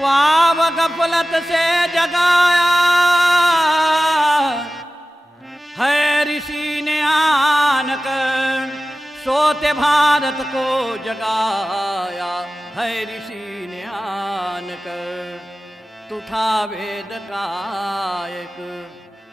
ख्वाब गफलत से जगाया। है ऋषि ने आन कर सोते भारत को जगाया। है ऋषि ने आन कर तुठा वेद का एक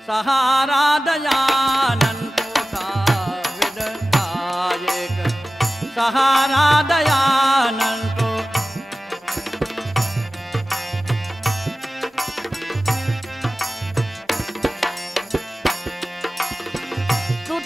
सहारा दयानंद तुठा वेद सहारा दयानंद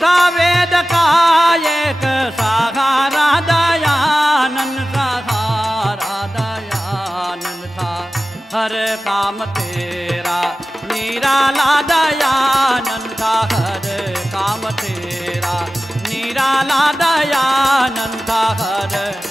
वेद का एक सहारा दयानन सहारा दयानन था। हर काम तेरा निराला दयानन था। हर काम तेरा निराला दयानन था। हर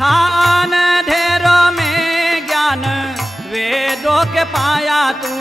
थान ढेरों में ज्ञान वेदों के पाया तू।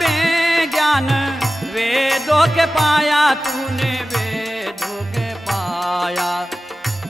में ज्ञान के पाया तूने, वेदों के पाया।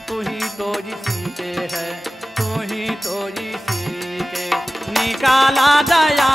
तू ही तो इसी के है, तू ही तो इसी के निकाला दयानंद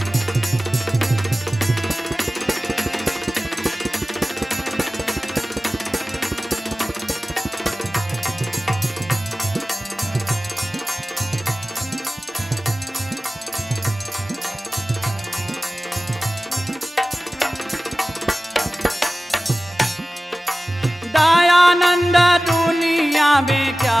दयानंद दुनिया में क्या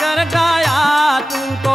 कर गया तू तो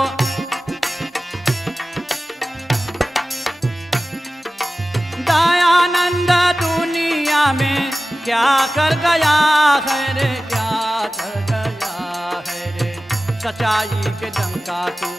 दयानंद दुनिया में क्या कर गया है रे? क्या कर गया है रे? सच्चाई के डंका तू,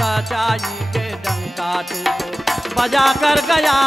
सच्चाई के डंका तू तो बजा कर गया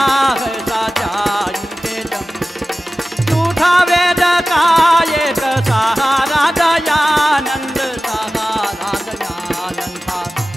है सच्चाई के डंका झूठा वेद का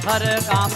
हर काम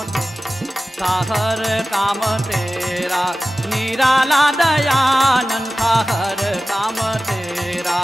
था हर काम तेरा। निराला दयानंद था हर काम तेरा।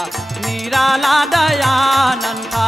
निराला दयानंद था